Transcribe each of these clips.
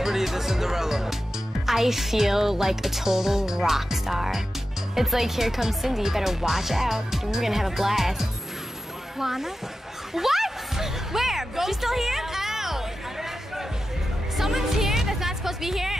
celebrity the Cinderella? I feel like a total rock star. It's like, here comes Cindy, you better watch out. We're gonna have a blast. Lana? What? Where? She's still here? Ow. Someone's here that's not supposed to be here,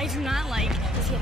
I do not like.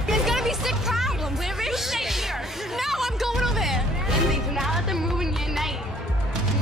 There's gonna be sick problems. Where is she? Stay here. No, I'm going over there. Lindsay, do not let them ruin your night.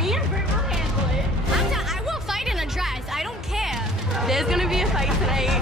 Me and Britt will handle it. I'm done. I will fight in a dress. I don't care. There's gonna be a fight tonight.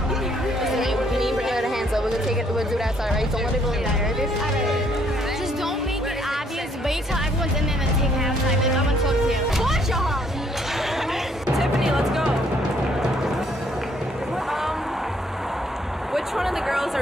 Listen, me, me and Brittany are the hands up. We're gonna take it. We're gonna do that outside, right? Don't let it go in there.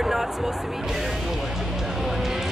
Of the girls are not supposed to be here?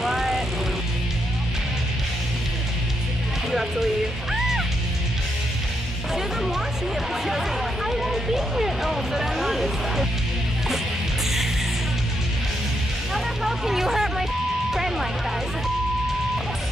What? You have to leave. She doesn't want to. She doesn't. I won't be here. Oh, so that means. How the hell can you hurt my friend like that?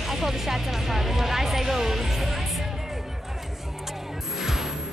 I call the shots in my car. When I say goes.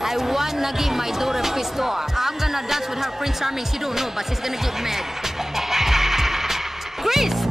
I wanna give my daughter a pistol. I'm gonna dance with her Prince Charming. She don't know, but she's gonna get mad. Chris!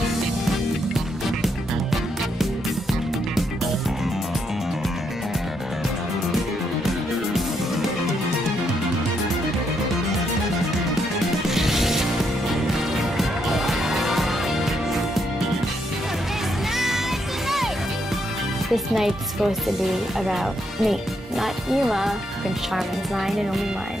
This night's supposed to be about me, not Yuma, Prince Charming's mine and only mine.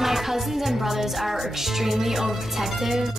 My cousins and brothers are extremely overprotective.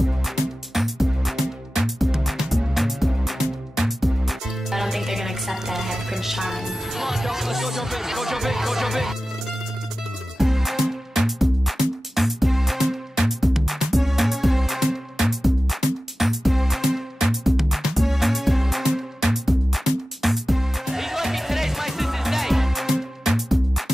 I don't think they're gonna accept that I have Prince Charming. Come on. Let's go jump in. Go jump in. Go jump in.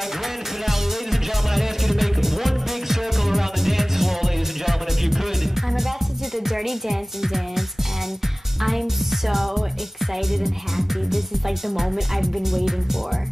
Our grand finale. Ladies and gentlemen, I'd ask you to make one big circle around the dance hall, ladies and gentlemen, if you could. I'm about to do the Dirty Dancing dance, and I'm so excited and happy. This is like the moment I've been waiting for.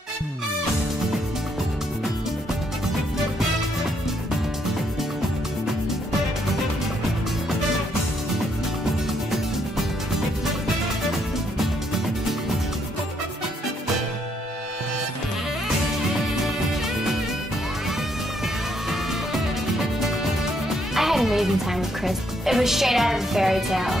Had an amazing time with Chris. It was straight out of a fairy tale.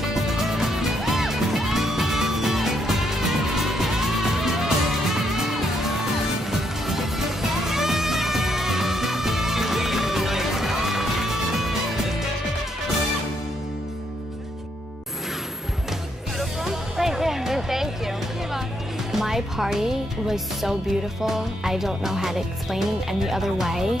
Thank you. Thank you. My party was so beautiful. I don't know how to explain it any other way.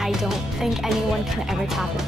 I don't think anyone can ever top it.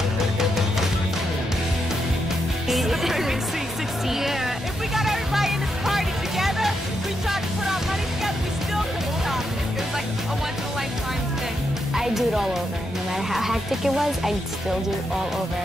It's the perfect Sweet 16. Yeah. If we got everybody in this party together, we tried to put our money together, we still couldn't stop it. It was like a once in a lifetime thing. I'd do it all over. No matter how hectic it was, I'd still do it all over.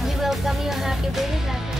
We welcome you. Happy birthday.